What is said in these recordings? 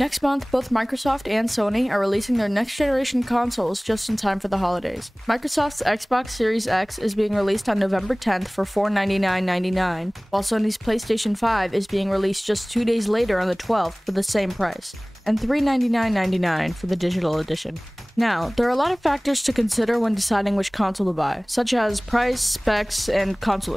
Next month, both Microsoft and Sony are releasing their next generation consoles just in time for the holidays. Microsoft's Xbox Series X is being released on November 10th for $499.99, while Sony's PlayStation 5 is being released just two days later on the 12th for the same price, and $399.99 for the digital edition. Now, there are a lot of factors to consider when deciding which console to buy, such as price, specs, and console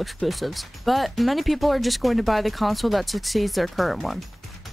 exclusives, but many people are just going to buy the console that succeeds their current one.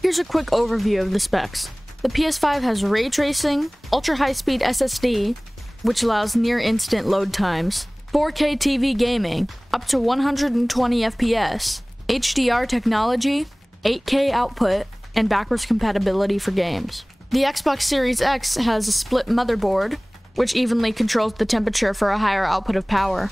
Here's a quick overview of the specs. The PS5 has ray tracing, ultra high speed SSD, which allows near instant load times, 4K TV gaming, up to 120 FPS, HDR technology, 8K output, and backwards compatibility for games. The Xbox Series X has a split motherboard, which evenly controls the temperature for a higher output of power,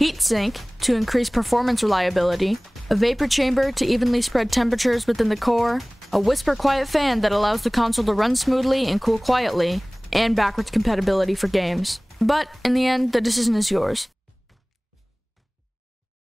heatsink to increase performance reliability, a vapor chamber to evenly spread temperatures within the core, a whisper quiet fan that allows the console to run smoothly and cool quietly, and backwards compatibility for games. But in the end, the decision is yours.